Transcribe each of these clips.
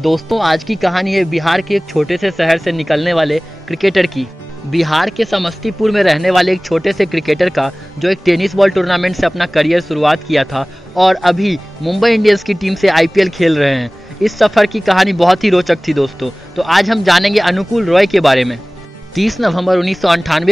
दोस्तों, आज की कहानी है बिहार के एक छोटे से शहर से निकलने वाले क्रिकेटर की। बिहार के समस्तीपुर में रहने वाले एक छोटे से क्रिकेटर का, जो एक टेनिस बॉल टूर्नामेंट से अपना करियर शुरुआत किया था और अभी मुंबई इंडियंस की टीम से आईपीएल खेल रहे हैं। इस सफ़र की कहानी बहुत ही रोचक थी दोस्तों। तो आज हम जानेंगे अनुकूल रॉय के बारे में। 30 नवंबर उन्नीस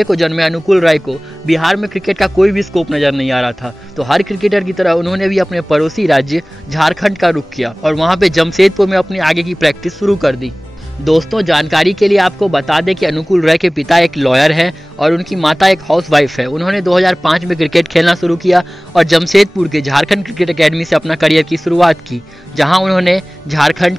को जन्मे अनुकूल राय को बिहार में क्रिकेट का कोई भी स्कोप नज़र नहीं आ रहा था। तो हर क्रिकेटर की तरह उन्होंने भी अपने पड़ोसी राज्य झारखंड का रुख किया और वहाँ पे जमशेदपुर में अपनी आगे की प्रैक्टिस शुरू कर दी। दोस्तों जानकारी के लिए आपको बता दें कि अनुकूल राय के पिता एक लॉयर हैं और उनकी माता एक हाउस वाइफ है। उन्होंने 2005 में क्रिकेट खेलना शुरू किया और जमशेदपुर के झारखंड क्रिकेट अकेडमी से अपना करियर की शुरुआत की जहाँ उन्होंने झारखंड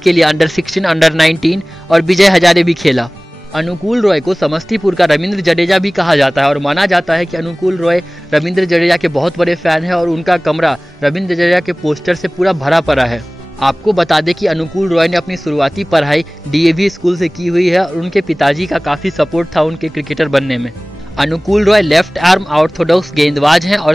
के लिए अंडर 16, अंडर 19 और विजय हजारे भी खेला। अनुकूल रॉय को समस्तीपुर का रविंद्र जडेजा भी कहा जाता है और माना जाता है कि अनुकूल रॉय रविंद्र जडेजा के बहुत बड़े फ़ैन है और उनका कमरा रविंद्र जडेजा के पोस्टर से पूरा भरा पड़ा है। आपको बता दें कि अनुकूल रॉय ने अपनी शुरुआती पढ़ाई डीएवी स्कूल से की हुई है और उनके पिताजी का काफ़ी सपोर्ट था उनके क्रिकेटर बनने में। अनुकूल रॉय लेफ़्ट आर्म ऑर्थोडॉक्स गेंदबाज हैं और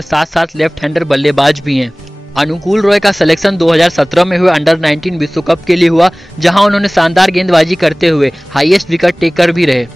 साथ साथ लेफ़्ट हैंडर बल्लेबाज भी हैं। अनुकूल रॉय का सिलेक्शन 2017 में हुए अंडर 19 विश्व कप के लिए हुआ, जहाँ उन्होंने शानदार गेंदबाजी करते हुए हाईएस्ट विकेट टेकर भी रहे।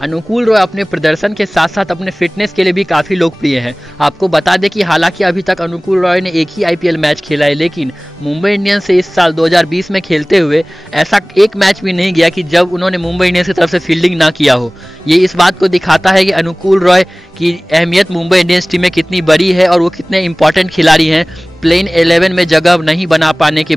अनुकूल रॉय अपने प्रदर्शन के साथ साथ अपने फिटनेस के लिए भी काफ़ी लोकप्रिय हैं। आपको बता दें कि हालाँकि अभी तक अनुकूल रॉय ने एक ही आईपीएल मैच खेला है, लेकिन मुंबई इंडियंस से इस साल 2020 में खेलते हुए ऐसा एक मैच भी नहीं गया कि जब उन्होंने मुंबई इंडियंस की तरफ़ से फील्डिंग ना किया हो। ये इस बात को दिखाता है कि अनुकूल रॉय की अहमियत मुंबई इंडियंस टीम में कितनी बड़ी है और वो कितने इंपॉर्टेंट खिलाड़ी हैं प्लेन एलेवन में जगह नहीं बना पाने के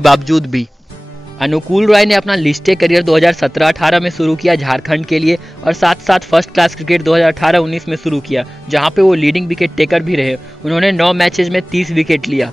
बावजूद भी। अनुकूल रॉय ने अपना लिस्टे करियर 2017-18 में शुरू किया झारखंड के लिए और साथ साथ फ़र्स्ट क्लास क्रिकेट 2018-19 में शुरू किया, जहाँ पे वो लीडिंग विकेट टेकर भी रहे। उन्होंने 9 मैचेज में 30 विकेट लिया।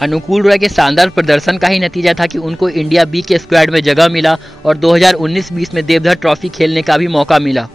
अनुकूल रॉय के शानदार प्रदर्शन का ही नतीजा था कि उनको इंडिया बी के स्क्वाड में जगह मिला और 2019-20 में देवधर ट्रॉफी खेलने का भी मौका मिला।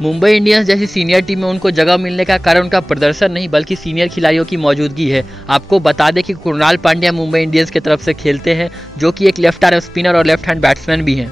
मुंबई इंडियंस जैसी सीनियर टीम में उनको जगह मिलने का कारण उनका प्रदर्शन नहीं, बल्कि सीनियर खिलाड़ियों की मौजूदगी है। आपको बता दें कि कुणाल पांड्या मुंबई इंडियंस की तरफ़ से खेलते हैं, जो कि एक लेफ़्ट आर्म स्पिनर और लेफ़्ट हैंड बैट्समैन भी हैं।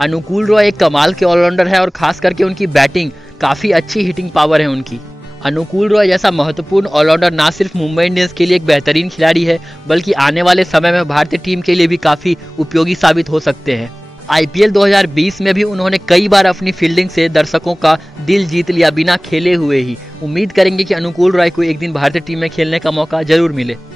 अनुकूल रॉय एक कमाल के ऑलराउंडर है और खास करके उनकी बैटिंग काफ़ी अच्छी हिटिंग पावर है उनकी। अनुकूल रॉय जैसा महत्वपूर्ण ऑलराउंडर ना सिर्फ़ मुंबई इंडियंस के लिए एक बेहतरीन खिलाड़ी है, बल्कि आने वाले समय में भारतीय टीम के लिए भी काफ़ी उपयोगी साबित हो सकते हैं। आईपीएल 2020 में भी उन्होंने कई बार अपनी फील्डिंग से दर्शकों का दिल जीत लिया बिना खेले हुए ही। उम्मीद करेंगे कि अनुकूल राय को एक दिन भारतीय टीम में खेलने का मौका ज़रूर मिले।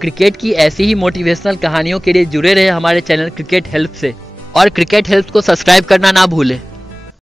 क्रिकेट की ऐसी ही मोटिवेशनल कहानियों के लिए जुड़े रहे हमारे चैनल क्रिकेट हेल्प से। और क्रिकेट हेल्प को सब्सक्राइब करना ना भूलें।